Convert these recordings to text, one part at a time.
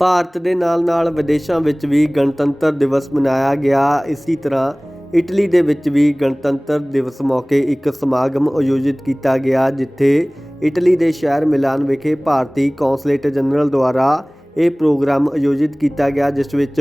ਭਾਰਤ ਦੇ ਨਾਲ-ਨਾਲ ਵਿਦੇਸ਼ਾਂ ਵਿੱਚ ਵੀ ਗਣਤੰਤਰ ਦਿਵਸ ਮਨਾਇਆ ਗਿਆ। ਇਸੇ ਤਰ੍ਹਾਂ ਇਟਲੀ ਦੇ ਵਿੱਚ ਵੀ ਗਣਤੰਤਰ ਦਿਵਸ ਮੌਕੇ ਇੱਕ ਸਮਾਗਮ ਆਯੋਜਿਤ ਕੀਤਾ ਗਿਆ, ਜਿੱਥੇ ਇਟਲੀ ਦੇ ਸ਼ਹਿਰ ਮਿਲਾਨ ਵਿਖੇ ਭਾਰਤੀ ਕੌਂਸਲੇਟ ਜਨਰਲ ਦੁਆਰਾ ਇਹ ਪ੍ਰੋਗਰਾਮ ਆਯੋਜਿਤ ਕੀਤਾ ਗਿਆ, ਜਿਸ ਵਿੱਚ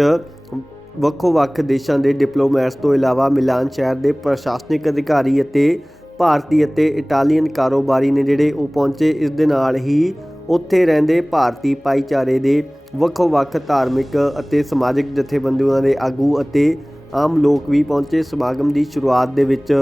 ਵੱਖੋ-ਵੱਖ ਦੇਸ਼ਾਂ ਦੇ ਡਿਪਲੋਮੈਟਸ ਤੋਂ ਇਲਾਵਾ ਮਿਲਾਨ ਸ਼ਹਿਰ ਦੇ ਪ੍ਰਸ਼ਾਸਨਿਕ ਅਧਿਕਾਰੀ ਅਤੇ ਭਾਰਤੀ ਅਤੇ ਇਟਾਲੀਅਨ ਕਾਰੋਬਾਰੀ ਨੇ ਜਿਹੜੇ ਉਹ ਪਹੁੰਚੇ। ਇਸ ਦੇ ਨਾਲ ਹੀ ਉੱਥੇ ਰਹਿੰਦੇ ਭਾਰਤੀ ਭਾਈਚਾਰੇ ਦੇ ਵੱਖੋ-ਵੱਖ ਧਾਰਮਿਕ ਅਤੇ ਸਮਾਜਿਕ ਜਥੇਬੰਦੀਆਂ ਦੇ ਆਗੂ ਅਤੇ ਆਮ ਲੋਕ ਵੀ ਪਹੁੰਚੇ। ਸਮਾਗਮ ਦੀ ਸ਼ੁਰੂਆਤ ਦੇ ਵਿੱਚ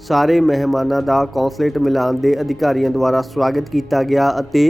ਸਾਰੇ ਮਹਿਮਾਨਾਂ ਦਾ ਕੌਂਸਲੇਟ ਮਿਲਾਨ ਦੇ ਅਧਿਕਾਰੀਆਂ ਦੁਆਰਾ ਸਵਾਗਤ ਕੀਤਾ ਗਿਆ ਅਤੇ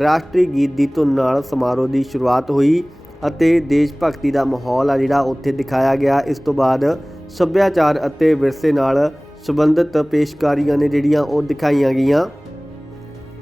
ਰਾਸ਼ਟਰੀ ਗੀਤ ਦੀ ਧੁਨ ਨਾਲ ਸਮਾਰੋਹ ਦੀ ਸ਼ੁਰੂਆਤ ਹੋਈ ਅਤੇ ਦੇਸ਼ ਭਗਤੀ ਦਾ ਮਾਹੌਲ ਆ ਜਿਹੜਾ ਉੱਥੇ ਦਿਖਾਇਆ ਗਿਆ। ਇਸ ਤੋਂ ਬਾਅਦ ਸੱਭਿਆਚਾਰ ਅਤੇ ਵਿਰਸੇ ਨਾਲ ਸੰਬੰਧਿਤ ਪੇਸ਼ਕਾਰੀਆਂ ਨੇ ਜਿਹੜੀਆਂ ਉਹ ਦਿਖਾਈਆਂ ਗਈਆਂ।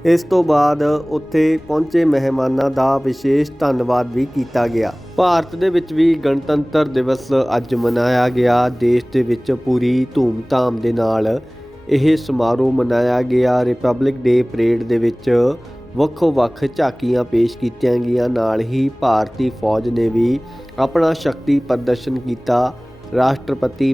ਇਸ ਤੋਂ ਬਾਅਦ ਉੱਥੇ ਪਹੁੰਚੇ ਮਹਿਮਾਨਾਂ ਦਾ ਵਿਸ਼ੇਸ਼ ਧੰਨਵਾਦ ਵੀ ਕੀਤਾ ਗਿਆ ਭਾਰਤ ਦੇ ਵਿੱਚ ਵੀ ਗਣਤੰਤਰ ਦਿਵਸ ਅੱਜ ਮਨਾਇਆ ਗਿਆ ਦੇਸ਼ ਦੇ ਵਿੱਚ ਪੂਰੀ ਧੂਮ-ਧਾਮ ਦੇ ਨਾਲ ਇਹ ਸਮਾਰੋਹ ਮਨਾਇਆ ਗਿਆ ਰਿਪਬਲਿਕ ਡੇ ਪਰੇਡ ਦੇ ਵਿੱਚ ਵੱਖੋ-ਵੱਖ ਝਾਕੀਆਂ ਪੇਸ਼ ਕੀਤੀਆਂ ਗਈਆਂ ਨਾਲ ਹੀ ਭਾਰਤੀ ਫੌਜ ਨੇ ਵੀ ਆਪਣਾ ਸ਼ਕਤੀ ਪ੍ਰਦਰਸ਼ਨ ਕੀਤਾ ਰਾਸ਼ਟਰਪਤੀ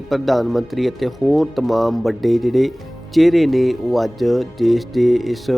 ਪ੍ਰਧਾਨ ਮੰਤਰੀ ਅਤੇ ਹੋਰ तमाम ਵੱਡੇ ਜਿਹੜੇ ਚਿਹਰੇ ਨੇ ਉਹ ਅੱਜ ਦੇਸ਼ ਦੇ ਇਸ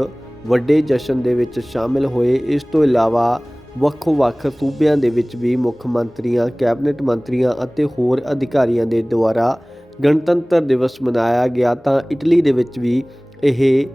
ਵੱਡੇ ਜਸ਼ਨ ਦੇ ਵਿੱਚ ਸ਼ਾਮਿਲ ਹੋਏ। ਇਸ ਤੋਂ ਇਲਾਵਾ ਵੱਖੋ-ਵੱਖ ਸੂਬਿਆਂ ਦੇ ਵਿੱਚ ਵੀ ਮੁੱਖ ਮੰਤਰੀਆਂ, ਕੈਬਨਿਟ ਮੰਤਰੀਆਂ ਅਤੇ ਹੋਰ ਅਧਿਕਾਰੀਆਂ ਦੇ ਦੁਆਰਾ ਗਣਤੰਤਰ ਦਿਵਸ ਮਨਾਇਆ ਗਿਆ। ਤਾਂ ਇਟਲੀ ਦੇ ਵਿੱਚ ਵੀ ਇਹ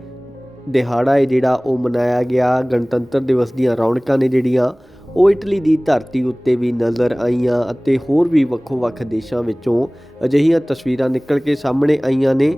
ਦਿਹਾੜਾ ਹੈ ਜਿਹੜਾ ਉਹ ਮਨਾਇਆ ਗਿਆ। ਗਣਤੰਤਰ ਦਿਵਸ ਦੀਆਂ ਰੌਣਕਾਂ ਨੇ ਜਿਹੜੀਆਂ, ਉਹ ਇਟਲੀ ਦੀ ਧਰਤੀ ਉੱਤੇ ਵੀ ਨਜ਼ਰ ਆਈਆਂ ਅਤੇ ਹੋਰ ਵੀ ਵੱਖੋ-ਵੱਖ ਦੇਸ਼ਾਂ ਵਿੱਚੋਂ ਅਜਿਹੀਆਂ ਤਸਵੀਰਾਂ ਨਿਕਲ ਕੇ ਸਾਹਮਣੇ ਆਈਆਂ ਨੇ।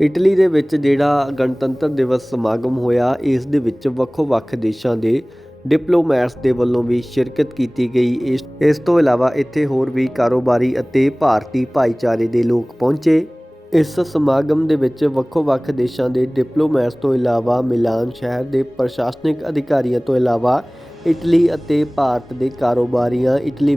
ਇਟਲੀ ਦੇ ਵਿੱਚ ਜਿਹੜਾ ਗਣਤੰਤਰ ਦਿਵਸ ਸਮਾਗਮ ਹੋਇਆ, ਇਸ ਦੇ ਵਿੱਚ ਵੱਖੋ-ਵੱਖ ਦੇਸ਼ਾਂ ਦੇ ਡਿਪਲੋਮੈਟਸ ਦੇ ਵੱਲੋਂ ਵੀ ਸ਼ਿਰਕਤ ਕੀਤੀ ਗਈ। ਇਸ ਇਸ ਤੋਂ ਇਲਾਵਾ ਇੱਥੇ ਹੋਰ ਵੀ ਕਾਰੋਬਾਰੀ ਅਤੇ ਭਾਰਤੀ ਭਾਈਚਾਰੇ ਦੇ ਲੋਕ ਪਹੁੰਚੇ। ਇਸ ਸਮਾਗਮ ਦੇ ਵਿੱਚ ਵੱਖੋ-ਵੱਖ ਦੇਸ਼ਾਂ ਦੇ ਡਿਪਲੋਮੈਟਸ ਤੋਂ ਇਲਾਵਾ ਮਿਲਾਨ ਸ਼ਹਿਰ ਦੇ ਪ੍ਰਸ਼ਾਸਨਿਕ ਅਧਿਕਾਰੀਆਂ ਤੋਂ ਇਲਾਵਾ ਇਟਲੀ ਅਤੇ ਭਾਰਤ ਦੇ ਕਾਰੋਬਾਰੀਆਂ, ਇਟਲੀ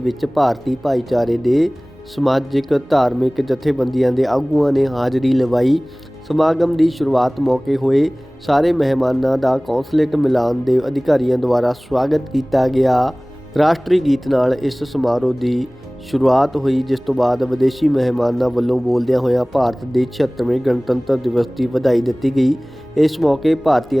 ਵਿੱਚ ਭਾਰਤੀ ਭਾਈਚਾਰੇ ਦੇ ਸਮਾਜਿਕ, ਧਾਰਮਿਕ ਜਥੇਬੰਦੀਆਂ ਦੇ ਆਗੂਆਂ ਨੇ ਹਾਜ਼ਰੀ ਲਵਾਈ। ਸਮਾਗਮ ਦੀ ਸ਼ੁਰੂਆਤ ਮੌਕੇ ਹੋਏ ਸਾਰੇ ਮਹਿਮਾਨਾਂ ਦਾ ਕੌਂਸਲੇਟ ਮਿਲਾਨ ਦੇ ਅਧਿਕਾਰੀਆਂ ਦੁਆਰਾ ਸਵਾਗਤ ਕੀਤਾ ਗਿਆ। ਰਾਸ਼ਟਰੀ ਗੀਤ ਨਾਲ ਇਸ ਸਮਾਰੋਹ ਦੀ ਸ਼ੁਰੂਆਤ ਹੋਈ, ਜਿਸ ਤੋਂ ਬਾਅਦ ਵਿਦੇਸ਼ੀ ਮਹਿਮਾਨਾਂ ਵੱਲੋਂ ਬੋਲਦਿਆਂ ਹੋਇਆਂ ਭਾਰਤ ਦੇ 76ਵੇਂ ਗਣਤੰਤਰ ਦਿਵਸ ਦੀ ਵਧਾਈ ਦਿੱਤੀ ਗਈ। ਇਸ ਮੌਕੇ ਭਾਰਤੀ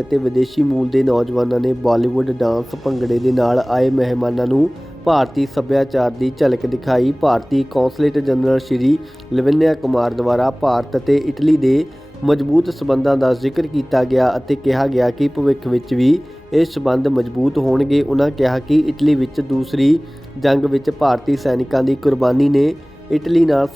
ਅਤੇ ਵਿਦੇਸ਼ੀ ਮੂਲ ਦੇ ਨੌਜਵਾਨਾਂ ਨੇ ਬਾਲੀਵੁੱਡ ਡਾਂਸ ਭੰਗੜੇ ਦੇ ਨਾਲ ਆਏ ਮਹਿਮਾਨਾਂ ਨੂੰ ਭਾਰਤੀ ਸੱਭਿਆਚਾਰ ਦੀ ਝਲਕ ਦਿਖਾਈ। ਭਾਰਤੀ ਕੌਂਸਲੇਟ ਜਨਰਲ ਸ਼੍ਰੀ ਲਵਿਨਿਆ ਕੁਮਾਰ ਦੁਆਰਾ ਭਾਰਤ ਅਤੇ ਇਟਲੀ ਦੇ ਮਜ਼ਬੂਤ ਸਬੰਧਾਂ ਦਾ ਜ਼ਿਕਰ ਕੀਤਾ ਗਿਆ ਅਤੇ ਕਿਹਾ ਗਿਆ ਕਿ ਭਵਿੱਖ ਵਿੱਚ ਵੀ ਇਹ ਸਬੰਧ ਮਜ਼ਬੂਤ ਹੋਣਗੇ। ਉਹਨਾਂ ਕਿਹਾ ਕਿ ਇਟਲੀ ਵਿੱਚ ਦੂਸਰੀ ਜੰਗ ਵਿੱਚ ਭਾਰਤੀ ਸੈਨਿਕਾਂ ਦੀ ਕੁਰਬਾਨੀ ਨੇ ਇਟਲੀ ਨਾਲ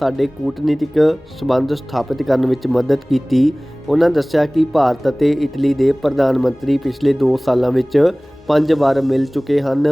ਸਾਡੇ ਕੂਟਨੀਤਿਕ ਸਬੰਧ ਸਥਾਪਿਤ ਕਰਨ ਵਿੱਚ ਮਦਦ ਕੀਤੀ। ਉਹਨਾਂ ਦੱਸਿਆ ਕਿ ਭਾਰਤ ਅਤੇ ਇਟਲੀ ਦੇ ਪ੍ਰਧਾਨ ਮੰਤਰੀ ਪਿਛਲੇ 2 ਸਾਲਾਂ ਵਿੱਚ ਪੰਜ ਵਾਰ ਮਿਲ ਚੁੱਕੇ ਹਨ।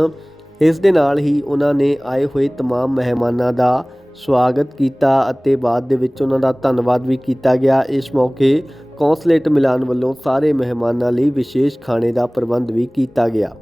ਇਸ ਦੇ ਨਾਲ ਹੀ ਉਹਨਾਂ ਨੇ ਆਏ ਹੋਏ तमाम ਮਹਿਮਾਨਾਂ ਦਾ ਸਵਾਗਤ ਕੀਤਾ ਅਤੇ ਬਾਅਦ ਦੇ ਵਿੱਚ ਉਹਨਾਂ ਦਾ ਧੰਨਵਾਦ ਵੀ ਕੀਤਾ ਗਿਆ ਇਸ ਮੌਕੇ ਕੌਂਸਲੇਟ ਮਿਲਾਨ ਵੱਲੋਂ ਸਾਰੇ ਮਹਿਮਾਨਾਂ ਲਈ ਵਿਸ਼ੇਸ਼ ਖਾਣੇ ਦਾ ਪ੍ਰਬੰਧ ਵੀ ਕੀਤਾ ਗਿਆ